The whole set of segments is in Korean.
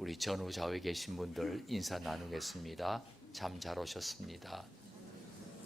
우리 전후 좌우에 계신 분들 인사 나누겠습니다. 참 잘 오셨습니다.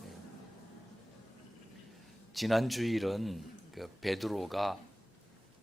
네. 지난 주일은 그 베드로가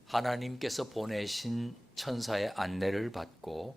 하나님께서 보내신 천사의 안내를 받고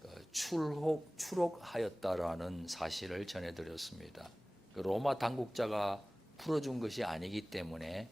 그 출혹 추록하였다라는 사실을 전해드렸습니다. 그 로마 당국자가 풀어준 것이 아니기 때문에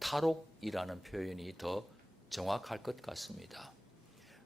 탈옥이라는 표현이 더 정확할 것 같습니다.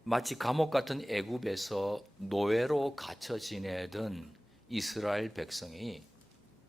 마치 감옥 같은 애굽에서 노예로 갇혀 지내던 이스라엘 백성이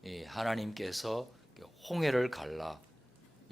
이 하나님께서 홍해를 갈라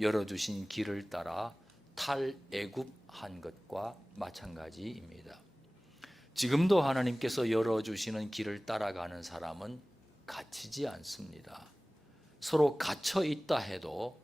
열어주신 길을 따라 탈애굽한 것과 마찬가지입니다. 지금도 하나님께서 열어주시는 길을 따라가는 사람은 갇히지 않습니다. 서로 갇혀 있다 해도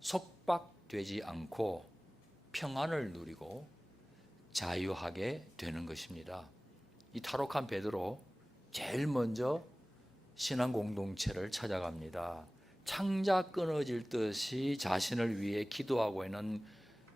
속박되지 않고 평안을 누리고 자유하게 되는 것입니다. 이 탈옥한 베드로 제일 먼저 신앙 공동체를 찾아갑니다. 창자 끊어질 듯이 자신을 위해 기도하고 있는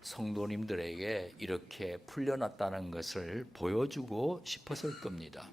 성도님들에게 이렇게 풀려났다는 것을 보여주고 싶었을 겁니다.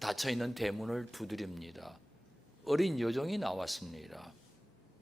닫혀 있는 대문을 두드립니다. 어린 여종이 나왔습니다.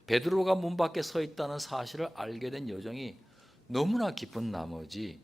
베드로가 문 밖에 서 있다는 사실을 알게 된 여종이 너무나 기쁜 나머지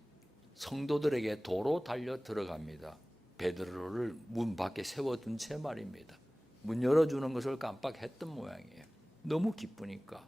성도들에게 도로 달려 들어갑니다. 베드로를 문 밖에 세워둔 채 말입니다. 문 열어주는 것을 깜빡했던 모양이에요. 너무 기쁘니까.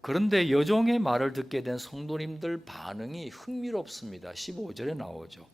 그런데 여종의 말을 듣게 된 성도님들 반응이 흥미롭습니다. 15절에 나오죠.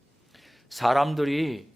사람들이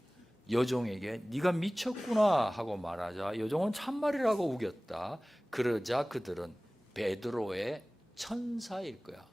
여종에게 네가 미쳤구나 하고 말하자 여종은 참말이라고 우겼다. 그러자 그들은 베드로의 천사일 거야.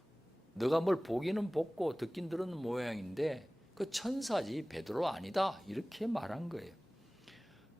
너가 뭘 보기는 보고 듣긴 들은 모양인데 그 천사지 베드로 아니다. 이렇게 말한 거예요.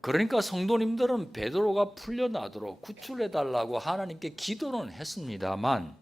그러니까 성도님들은 베드로가 풀려나도록 구출해 달라고 하나님께 기도는 했습니다만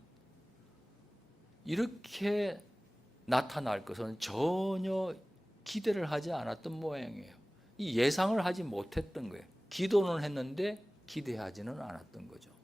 이렇게 나타날 것은 전혀 기대를 하지 않았던 모양이에요. 이 예상을 하지 못했던 거예요. 기도는 했는데 기대하지는 않았던 거죠.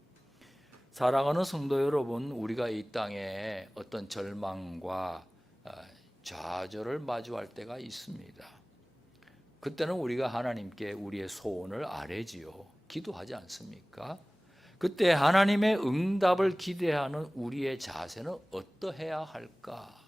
사랑하는 성도 여러분, 우리가 이 땅에 어떤 절망과 좌절을 마주할 때가 있습니다. 그때는 우리가 하나님께 우리의 소원을 아뢰지요. 기도하지 않습니까? 그때 하나님의 응답을 기대하는 우리의 자세는 어떠해야 할까?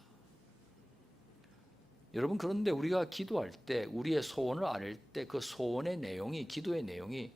여러분 그런데 우리가 기도할 때 우리의 소원을 아뢰 때그 소원의 내용이 기도의 내용이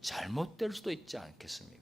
잘못될 수도 있지 않겠습니까?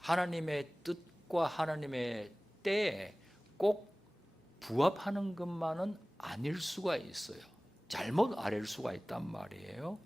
하나님의 뜻과 하나님의 때에 꼭 부합하는 것만은 아닐 수가 있어요. 잘못 아랠 수가 있단 말이에요.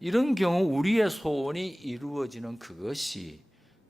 이런 경우 우리의 소원이 이루어지는 그것이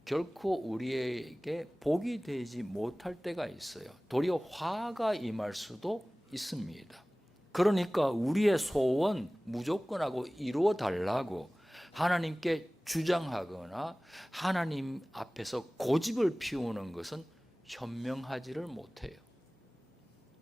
결코 우리에게 복이 되지 못할 때가 있어요. 도리어 화가 임할 수도 있습니다. 그러니까 우리의 소원 무조건 하고 이루어 달라고 하나님께 주장하거나 하나님 앞에서 고집을 피우는 것은 현명하지를 못해요.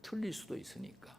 틀릴 수도 있으니까.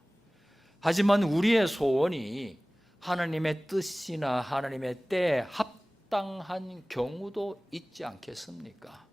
하지만 우리의 소원이 하나님의 뜻이나 하나님의 때에 합당한 경우도 있지 않겠습니까?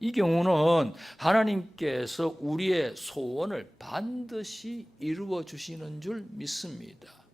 이 경우는 하나님께서 우리의 소원을 반드시 이루어 주시는 줄 믿습니다.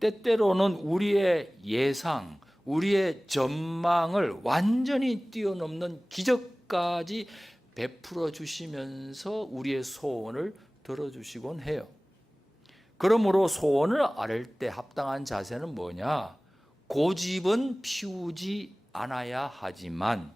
때때로는 우리의 예상, 우리의 전망을 완전히 뛰어넘는 기적까지 베풀어 주시면서 우리의 소원을 들어주시곤 해요. 그러므로 소원을 아랠 때 합당한 자세는 뭐냐? 고집은 피우지 않아야 하지만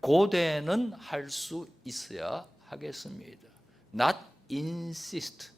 고대는 할 수 있어야 하겠습니다. Not insist.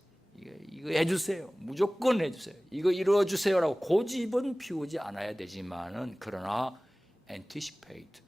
이거, 해주세요. 무조건 해주세요. 이거 이루어주세요라고 고집은 피우지 않아야 되지만은 그러나 anticipate.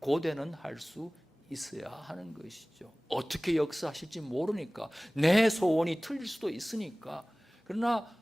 고대는 할 수 있어야 하는 것이죠. 어떻게 역사하실지 모르니까 내 소원이 틀릴 수도 있으니까 그러나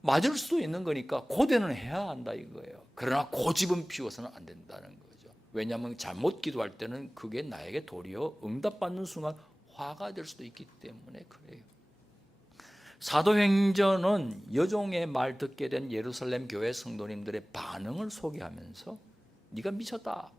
맞을 수도 있는 거니까 고대는 해야 한다 이거예요. 그러나 고집은 피워서는 안 된다는 거죠. 왜냐하면 잘못 기도할 때는 그게 나에게 도리어 응답받는 순간 화가 될 수도 있기 때문에 그래요. 사도행전은 여종의 말 듣게 된 예루살렘 교회 성도님들의 반응을 소개하면서 네가 미쳤다.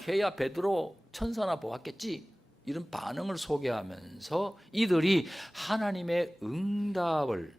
걔야 베드로 천사나 보았겠지. 이런 반응을 소개하면서 이들이 하나님의 응답을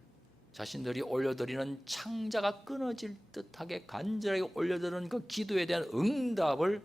자신들이 올려드리는 창자가 끊어질 듯하게 간절하게 올려드리는 그 기도에 대한 응답을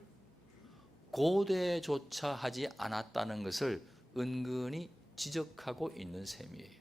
고대조차 하지 않았다는 것을 은근히 지적하고 있는 셈이에요.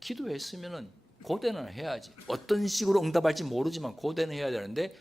기도했으면은 고대는 해야지. 어떤 식으로 응답할지 모르지만 고대는 해야 되는데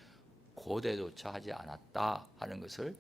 고대조차 하지 않았다 하는 것을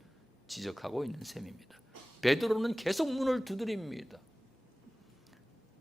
지적하고 있는 셈입니다. 베드로는 계속 문을 두드립니다.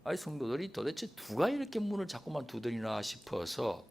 아니 성도들이 도대체 누가 이렇게 문을 자꾸만 두드리나 싶어서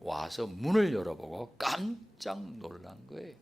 와서 문을 열어보고 깜짝 놀란 거예요.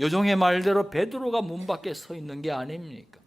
요종의 말대로 베드로가 문 밖에 서 있는 게 아닙니까?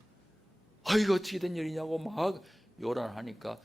아 이거 어떻게 된 일이냐고 막 요란하니까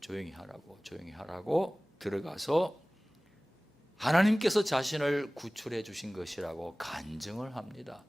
조용히 하라고 조용히 하라고 들어가서 하나님께서 자신을 구출해 주신 것이라고 간증을 합니다.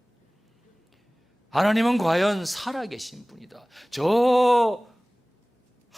하나님은 과연 살아계신 분이다. 저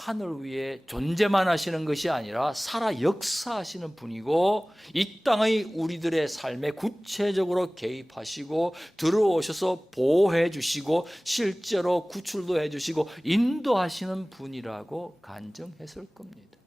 하늘 위에 존재만 하시는 것이 아니라 살아 역사하시는 분이고 이 땅의 우리들의 삶에 구체적으로 개입하시고 들어오셔서 보호해 주시고 실제로 구출도 해 주시고 인도하시는 분이라고 간증했을 겁니다.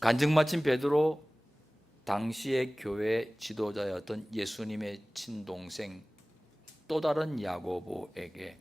간증 마친 베드로 당시의 교회 지도자였던 예수님의 친동생 또 다른 야고보에게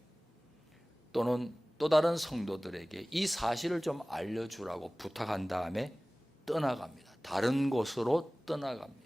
또는 또 다른 성도들에게 이 사실을 좀 알려주라고 부탁한 다음에 떠나갑니다. 다른 곳으로 떠나갑니다.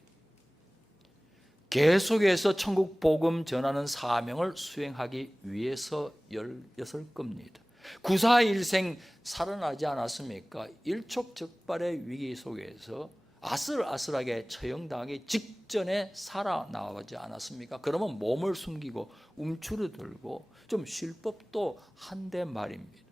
계속해서 천국 복음 전하는 사명을 수행하기 위해서였을 겁니다. 구사일생 살아나지 않았습니까? 일촉즉발의 위기 속에서 아슬아슬하게 처형당하기 직전에 살아나오지 않았습니까? 그러면 몸을 숨기고 움츠러들고 좀 쉴 법도 한데 말입니다.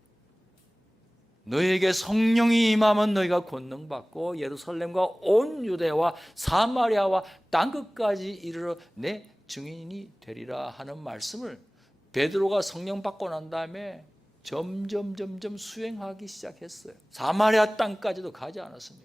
너에게 성령이 임하면 너희가 권능 받고 예루살렘과 온 유대와 사마리아와 땅 끝까지 이르러 내 증인이 되리라 하는 말씀을 베드로가 성령 받고 난 다음에 점점 점점 수행하기 시작했어요. 사마리아 땅까지도 가지 않았습니까?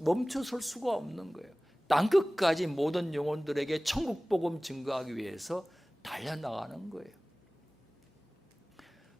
멈춰 설 수가 없는 거예요. 땅 끝까지 모든 영혼들에게 천국 복음 증거하기 위해서 달려 나가는 거예요.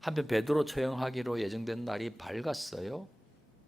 한편 베드로 처형하기로 예정된 날이 밝았어요.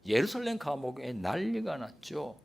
예루살렘 감옥에 난리가 났죠.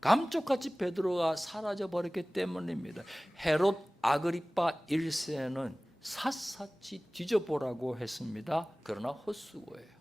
감쪽같이 베드로가 사라져 버렸기 때문입니다. 헤롯 아그리파 1세는 샅샅이 뒤져보라고 했습니다. 그러나 헛수고예요.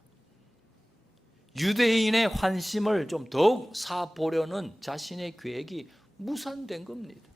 유대인의 환심을 좀 더욱 사보려는 자신의 계획이 무산된 겁니다.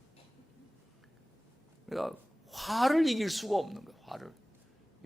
그러니까 화를 이길 수가 없는 거예요. 화를.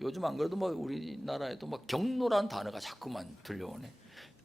요즘 안 그래도 뭐 우리나라에도 뭐 경로란 단어가 자꾸만 들려오네.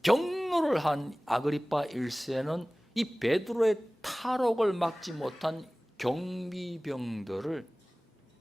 경로를 한 아그리파 1세는 이 베드로의 탈옥을 막지 못한 경비병들을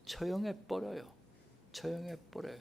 처형해 버려요. 처형해 버려요.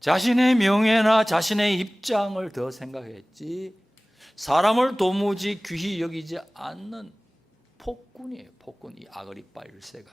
자신의 명예나 자신의 입장을 더 생각했지 사람을 도무지 귀히 여기지 않는 폭군이에요. 폭군 이 아그리파 1세가.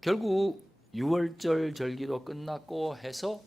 결국 6월절 절기도 끝났고 해서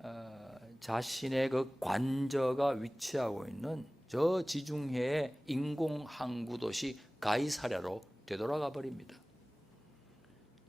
어, 자신의 그 관저가 위치하고 있는 저 지중해의 인공 항구 도시 가이사랴로 되돌아가 버립니다.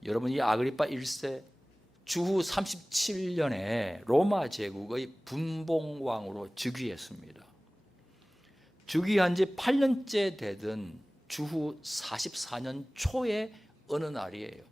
여러분 이 아그리파 1세 주후 37년에 로마 제국의 분봉왕으로 즉위했습니다. 즉위한 지 8년째 되던 주후 44년 초의 어느 날이에요.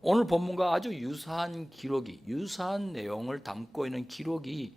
오늘 본문과 아주 유사한 기록이 유사한 내용을 담고 있는 기록이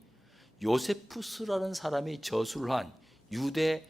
요세푸스라는 사람이 저술한 유대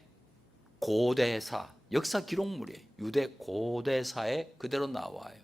고대사 역사 기록물이에요. 유대 고대사에 그대로 나와요.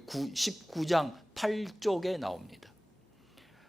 19장 8쪽에 나옵니다.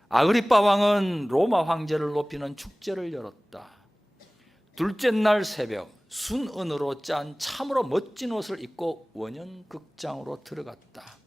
아그리파 왕은 로마 황제를 높이는 축제를 열었다. 둘째 날 새벽 순은으로 짠 참으로 멋진 옷을 입고 원형 극장으로 들어갔다.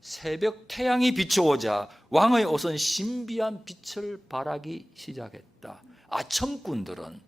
새벽 태양이 비춰오자 왕의 옷은 신비한 빛을 발하기 시작했다. 아첨꾼들은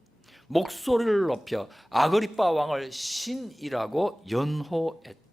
목소리를 높여 아그리파 왕을 신이라고 연호했다.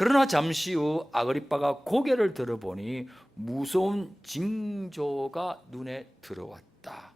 그러나 잠시 후 아그리파가 고개를 들어보니 무서운 징조가 눈에 들어왔다.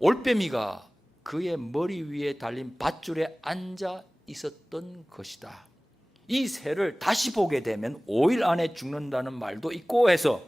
올빼미가 그의 머리 위에 달린 밧줄에 앉아 있었던 것이다. 이 새를 다시 보게 되면 5일 안에 죽는다는 말도 있고 해서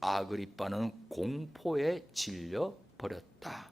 아그리빠는 공포에 질려 버렸다.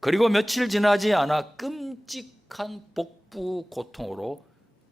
그리고 며칠 지나지 않아 끔찍한 복부 고통으로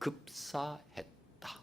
급사했다.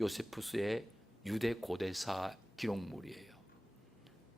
요세푸스의 유대 고대사 기록물이에요.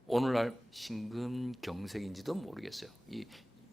오늘날 심근경색인지도 모르겠어요. 이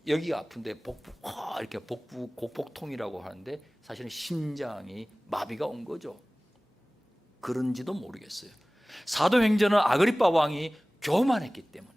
여기가 아픈데 복부 아, 이렇게 복부 고폭통이라고 하는데 사실은 심장이 마비가 온 거죠. 그런지도 모르겠어요. 사도행전은 아그리파 왕이 교만했기 때문에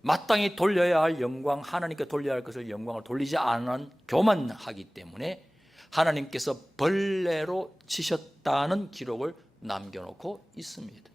마땅히 돌려야 할 영광 하나님께 돌려야 할 것을 영광을 돌리지 않은 교만하기 때문에 하나님께서 벌레로 치셨다는 기록을 남겨놓고 있습니다.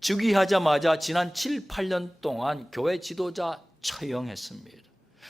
즉위하자마자 지난 7, 8년 동안 교회 지도자 처형했습니다.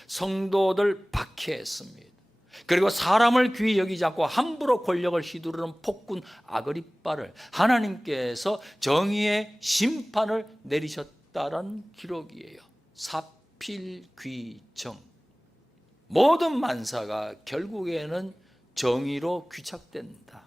성도들 박해했습니다. 그리고 사람을 귀히 여기지 않고 함부로 권력을 휘두르는 폭군 아그리빠를 하나님께서 정의의 심판을 내리셨다는 기록이에요. 사필귀정. 모든 만사가 결국에는 정의로 귀착된다.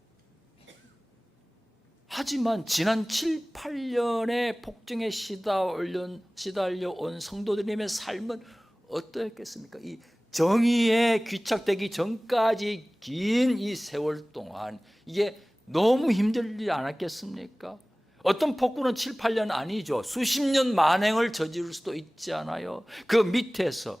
하지만 지난 7, 8년의 폭정에 시달려, 온 성도들님의 삶은 어떠했겠습니까? 이 정의에 귀착되기 전까지 긴 이 세월 동안 이게 너무 힘들지 않았겠습니까? 어떤 폭군은 7, 8년 아니죠. 수십 년 만행을 저지를 수도 있지 않아요. 그 밑에서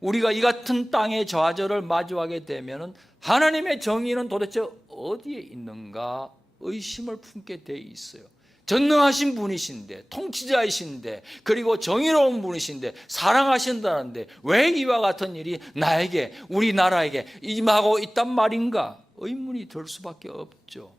우리가 이 같은 땅의 좌절을 마주하게 되면은 하나님의 정의는 도대체 어디에 있는가 의심을 품게 돼 있어요. 전능하신 분이신데 통치자이신데 그리고 정의로운 분이신데 사랑하신다는데 왜 이와 같은 일이 나에게 우리나라에게 임하고 있단 말인가 의문이 들 수밖에 없죠.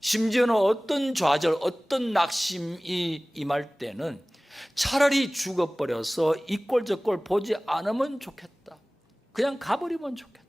심지어는 어떤 좌절, 어떤 낙심이 임할 때는 차라리 죽어버려서 이꼴저꼴 보지 않으면 좋겠다. 그냥 가버리면 좋겠다.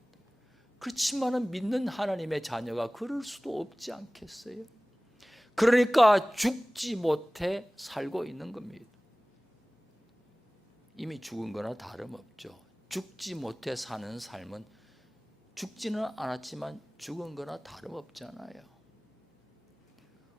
그렇지만은 믿는 하나님의 자녀가 그럴 수도 없지 않겠어요? 그러니까 죽지 못해 살고 있는 겁니다. 이미 죽은 거나 다름없죠. 죽지 못해 사는 삶은 죽지는 않았지만 죽은 거나 다름없잖아요.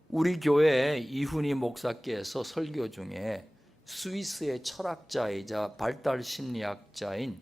우리 교회 이훈희 목사께서 설교 중에 스위스의 철학자이자 발달 심리학자인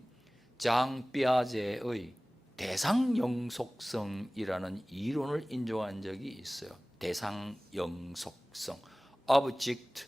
장 삐아제의 대상 영속성이라는 이론을 인정한 적이 있어요. 대상 영속성, object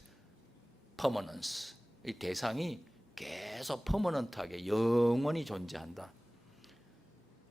permanence. 이 대상이 계속 퍼머넌트하게 영원히 존재한다.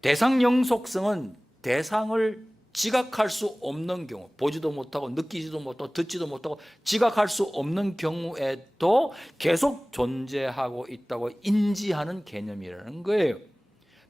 대상 영속성은 대상을 지각할 수 없는 경우, 보지도 못하고 느끼지도 못하고 듣지도 못하고 지각할 수 없는 경우에도 계속 존재하고 있다고 인지하는 개념이라는 거예요.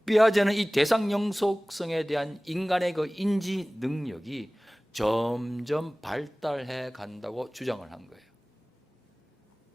삐아제는 이 대상 영속성에 대한 인간의 그 인지 능력이 점점 발달해 간다고 주장을 한 거예요.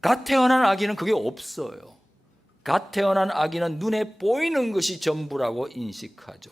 갓 태어난 아기는 그게 없어요. 갓 태어난 아기는 눈에 보이는 것이 전부라고 인식하죠.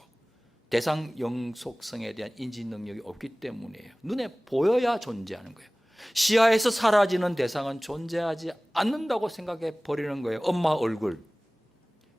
대상 영속성에 대한 인지 능력이 없기 때문이에요. 눈에 보여야 존재하는 거예요. 시야에서 사라지는 대상은 존재하지 않는다고 생각해 버리는 거예요. 엄마 얼굴.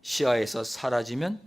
시야에서 사라지면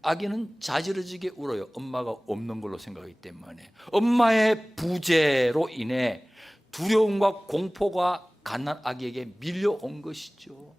아기는 자지러지게 울어요. 엄마가 없는 걸로 생각하기 때문에. 엄마의 부재로 인해 두려움과 공포가 갓난 아기에게 밀려온 것이죠.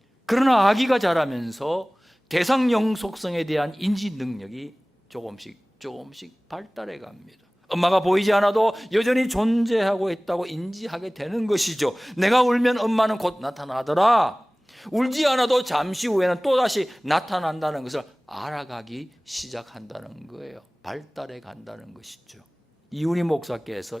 그러나 아기가 자라면서 대상 영속성에 대한 인지 능력이 조금씩 조금씩 발달해 갑니다. 엄마가 보이지 않아도 여전히 존재하고 있다고 인지하게 되는 것이죠. 내가 울면 엄마는 곧 나타나더라. 울지 않아도 잠시 후에는 또다시 나타난다는 것을 알아가기 시작한다는 거예요. 발달해 간다는 것이죠. 이훈희 목사께서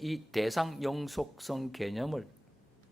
이 대상 영속성 개념을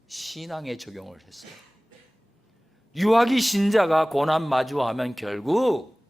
신앙에 적용을 했어요. 유아기 신자가 고난 마주하면 결국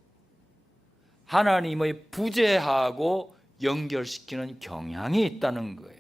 하나님의 부재하고 연결시키는 경향이 있다는 거예요.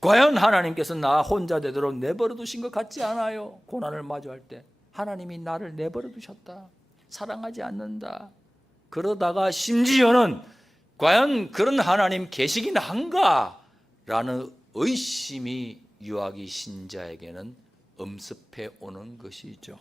과연 하나님께서 나 혼자 되도록 내버려 두신 것 같지 않아요? 고난을 마주할 때 하나님이 나를 내버려 두셨다. 사랑하지 않는다. 그러다가 심지어는 과연 그런 하나님 계시긴 한가? 라는 의심이 유아기 신자에게는 엄습해 오는 것이죠.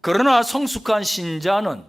그러나 성숙한 신자는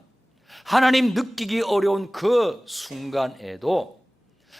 하나님 느끼기 어려운 그 순간에도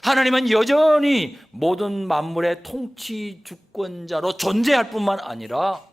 하나님은 여전히 모든 만물의 통치 주권자로 존재할 뿐만 아니라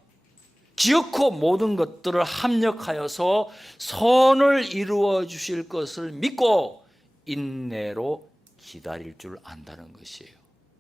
기어코 모든 것들을 합력하여서 선을 이루어 주실 것을 믿고 인내로 기다릴 줄 안다는 것이에요.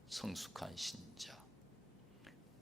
성숙한 신자.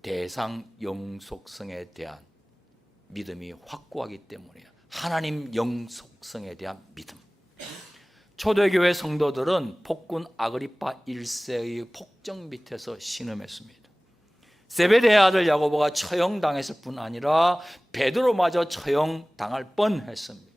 대상 영속성에 대한 믿음이 확고하기 때문이에요. 하나님 영속성에 대한 믿음. 초대교회 성도들은 폭군 아그리파 1세의 폭정 밑에서 신음했습니다. 세베대의 아들 야고보가 처형당했을 뿐 아니라 베드로마저 처형당할 뻔했습니다.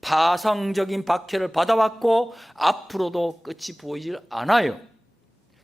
파상적인 박해를 받아왔고 앞으로도 끝이 보이질 않아요.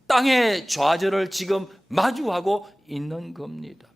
땅의 좌절을 지금 마주하고 있는 겁니다.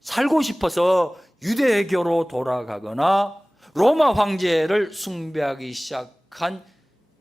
살고 싶어서 유대교로 돌아가거나 로마 황제를 숭배하기 시작한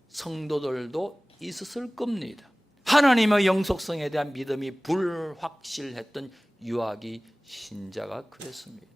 성도들도 있었을 겁니다. 하나님의 영속성에 대한 믿음이 불확실했던 유아기 신자가 그랬습니다.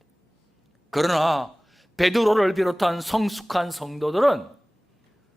그러나 베드로를 비롯한 성숙한 성도들은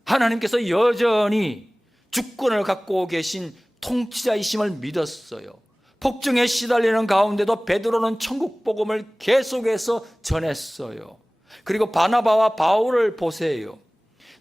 하나님께서 여전히 주권을 갖고 계신 통치자이심을 믿었어요. 폭정에 시달리는 가운데도 베드로는 천국 복음을 계속해서 전했어요. 그리고 바나바와 바울을 보세요.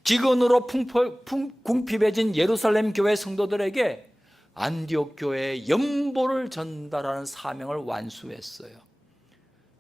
기근으로 궁핍해진 예루살렘 교회 성도들에게 안디옥 교회에 연보를 전달하는 사명을 완수했어요.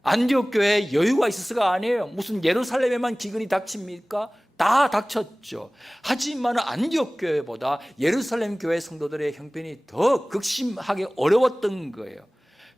안디옥 교회에 여유가 있어서가 아니에요. 무슨 예루살렘에만 기근이 닥칩니까? 다 닥쳤죠. 하지만 안디옥 교회보다 예루살렘 교회 성도들의 형편이 더 극심하게 어려웠던 거예요.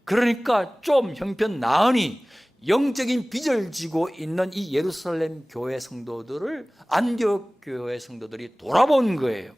그러니까 좀 형편 나으니 영적인 빚을 지고 있는 이 예루살렘 교회 성도들을 안디옥 교회 성도들이 돌아본 거예요.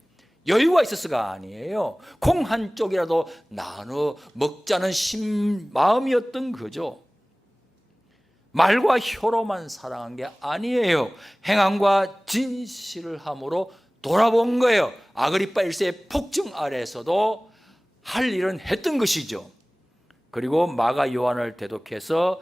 여유가 있었어가 아니에요. 콩 한 쪽이라도 나눠 먹자는 심 마음이었던 거죠. 말과 혀로만 사랑한 게 아니에요. 행함과 진실을 함으로 돌아본 거예요. 아그리파 1세의 폭증 아래에서도 할 일은 했던 것이죠. 그리고 마가 요한을 대독해서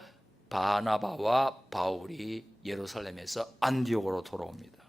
바나바와 바울이 예루살렘에서 안디옥으로 돌아옵니다.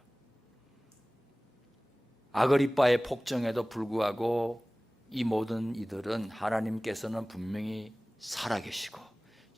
아그리파의 폭정에도 불구하고 이 모든 이들은 하나님께서는 분명히 살아계시고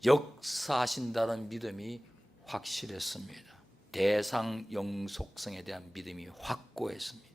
역사하신다는 믿음이 확실했습니다. 대상 영속성에 대한 믿음이 확고했습니다.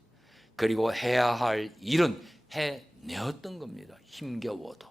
그리고 해야 할 일은 해내었던 겁니다. 힘겨워도.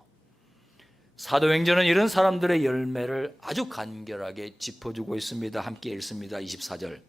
사도행전은 이런 사람들의 열매를 아주 간결하게 짚어주고 있습니다. 함께 읽습니다. 24절.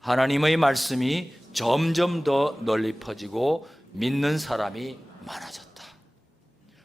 하나님의 말씀이 점점 더 널리 퍼지고 믿는 사람이 많아졌다.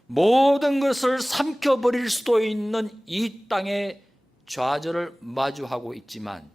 모든 것을 삼켜버릴 수도 있는 이 땅의 좌절을 마주하고 있지만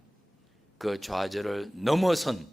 그 좌절을 넘어선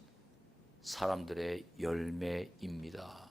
사람들의 열매입니다.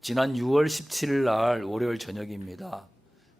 지난 6월 17일 날 월요일 저녁입니다.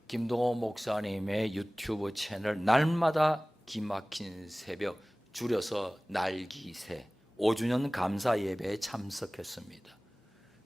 김동호 목사님의 유튜브 채널 날마다 기막힌 새벽 줄여서 날기새 5주년 감사 예배에 참석했습니다.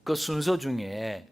그 순서 중에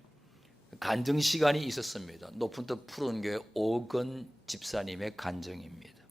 간증 시간이 있었습니다. 높은 뜻 푸른 교회 오건 집사님의 간증입니다.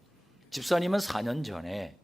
집사님은 4년 전에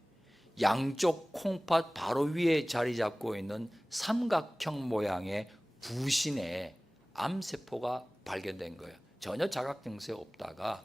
양쪽 콩팥 바로 위에 자리 잡고 있는 삼각형 모양의 부신에 암세포가 발견된 거예요. 전혀 자각 증세 없다가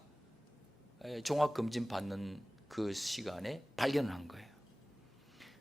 종합 검진 받는 그 시간에 발견한 거예요.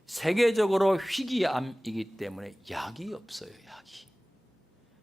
세계적으로 희귀암이기 때문에 약이 없어요. 약이.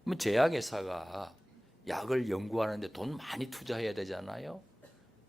그럼 제약회사가 약을 연구하는데 돈 많이 투자해야 되잖아요.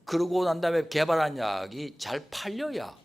그러고 난 다음에 개발한 약이 잘 팔려야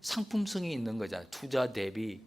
상품성이 있는 거잖아요. 투자 대비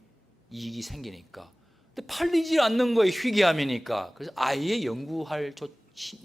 이익이 생기니까. 근데 팔리지 않는 거예요. 희귀암이니까. 그래서 아예 연구할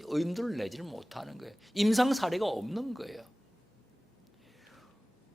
의무를 내지를 못하는 거예요. 임상 사례가 없는 거예요.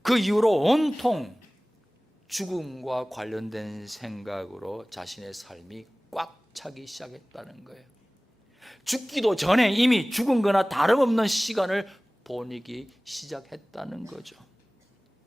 그 이후로 온통 죽음과 관련된 생각으로 자신의 삶이 꽉 차기 시작했다는 거예요. 죽기도 전에 이미 죽은 거나 다름없는 시간을 보내기 시작했다는 거죠.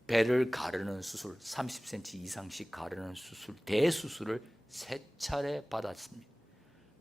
배를 가르는 수술, 30cm 이상씩 가르는 수술, 대수술을 세 차례 받았습니다.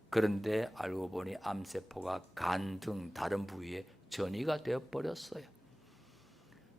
그런데 알고 보니 암세포가 간 등 다른 부위에 전이가 되어 버렸어요.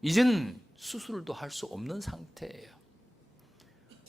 이젠 수술도 할 수 없는 상태예요.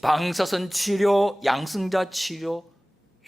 방사선 치료, 양승자 치료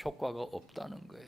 효과가 없다는 거예요.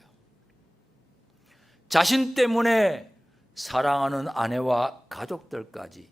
자신 때문에 사랑하는 아내와 가족들까지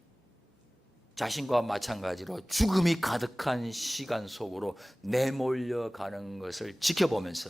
자신과 마찬가지로 죽음이 가득한 시간 속으로 내몰려 가는 것을 지켜보면서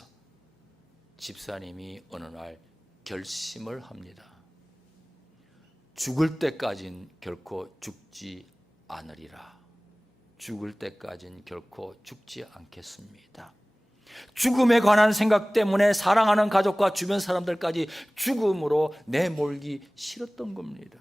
집사님이 어느 날 결심을 합니다. 죽을 때까진 결코 죽지 않으리라. 죽을 때까진 결코 죽지 않겠습니다. 죽음에 관한 생각 때문에 사랑하는 가족과 주변 사람들까지 죽음으로 내몰기 싫었던 겁니다.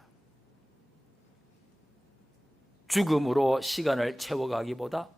죽음으로 시간을 채워가기보다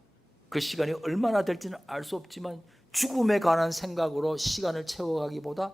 그 시간이 얼마나 될지는 알 수 없지만 죽음에 관한 생각으로 시간을 채워가기보다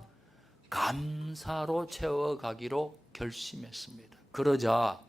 감사로 채워가기로 결심했습니다. 그러자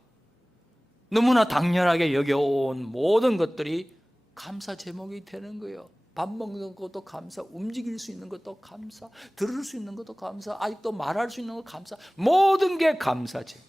너무나 당연하게 여겨온 모든 것들이 감사 제목이 되는 거예요. 밥 먹는 것도 감사, 움직일 수 있는 것도 감사, 들을 수 있는 것도 감사, 아직도 말할 수 있는 것도 감사, 모든 게 감사 제목.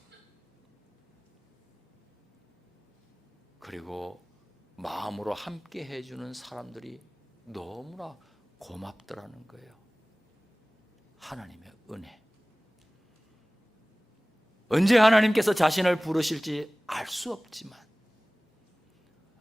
그리고 마음으로 함께 해주는 사람들이 너무나 고맙더라는 거예요. 하나님의 은혜. 언제 하나님께서 자신을 부르실지 알 수 없지만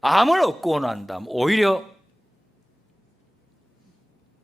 암을 얻고 난 다음 오히려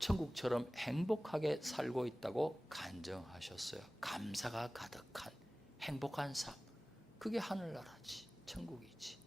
천국처럼 행복하게 살고 있다고 간증하셨어요. 감사가 가득한 행복한 삶. 그게 하늘나라지. 천국이지.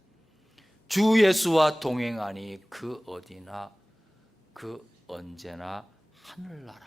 주 예수와 동행하니 그 어디나 그 언제나 하늘나라.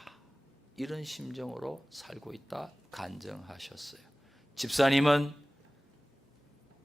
이런 심정으로 살고 있다 간증하셨어요. 집사님은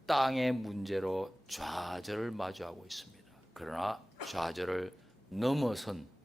땅의 문제로 좌절을 마주하고 있습니다. 그러나 좌절을 넘어선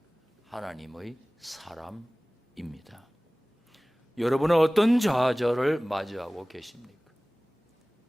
하나님의 사람입니다. 여러분은 어떤 좌절을 마주하고 계십니까?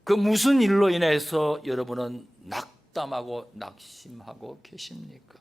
그 무슨 일로 인해서 여러분은 낙담하고 낙심하고 계십니까?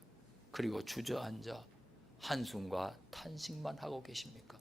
그리고 주저앉아 한숨과 탄식만 하고 계십니까?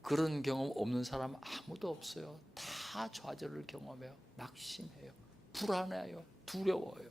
그런 경험 없는 사람 아무도 없어요. 다 좌절을 경험해요. 낙심해요. 불안해요. 두려워요.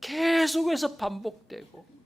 계속해서 반복되고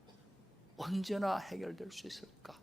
언제나 해결될 수 있을까?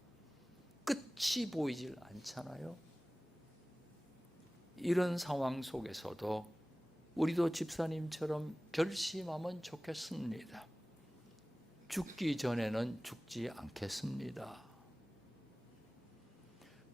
끝이 보이질 않잖아요. 이런 상황 속에서도 우리도 집사님처럼 결심하면 좋겠습니다. 죽기 전에는 죽지 않겠습니다.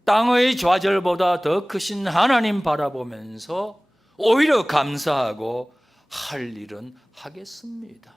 땅의 좌절보다 더 크신 하나님 바라보면서 오히려 감사하고 할 일은 하겠습니다.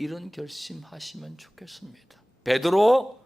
이런 결심하시면 좋겠습니다. 베드로,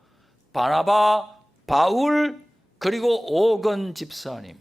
바나바, 바울 그리고 오건 집사님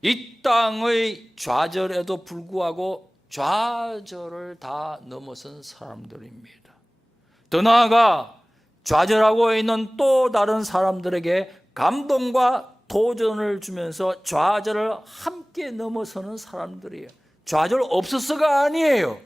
이 땅의 좌절에도 불구하고 좌절을 다 넘어선 사람들입니다. 더 나아가 좌절하고 있는 또 다른 사람들에게 감동과 도전을 주면서 좌절을 함께 넘어서는 사람들이에요. 좌절 없었어가 아니에요.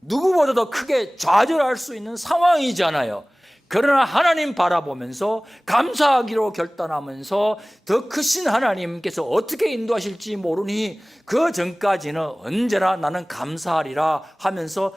누구보다 더 크게 좌절할 수 있는 상황이잖아요. 그러나 하나님 바라보면서 감사하기로 결단하면서 더 크신 하나님께서 어떻게 인도하실지 모르니 그 전까지는 언제나 나는 감사하리라 하면서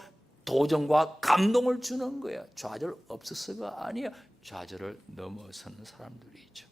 도전과 감동을 주는 거예요. 좌절 없었어가 아니에요. 좌절을 넘어서는 사람들이죠.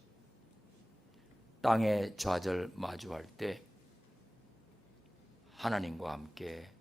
땅의 좌절 마주할 때 하나님과 함께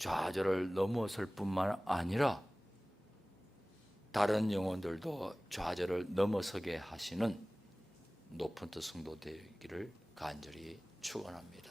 좌절을 넘어설 뿐만 아니라 다른 영혼들도 좌절을 넘어서게 하시는 높은 뜻 성도 되기를 간절히 축원합니다.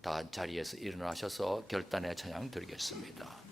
다 자리에서 일어나셔서 결단의 찬양 드리겠습니다.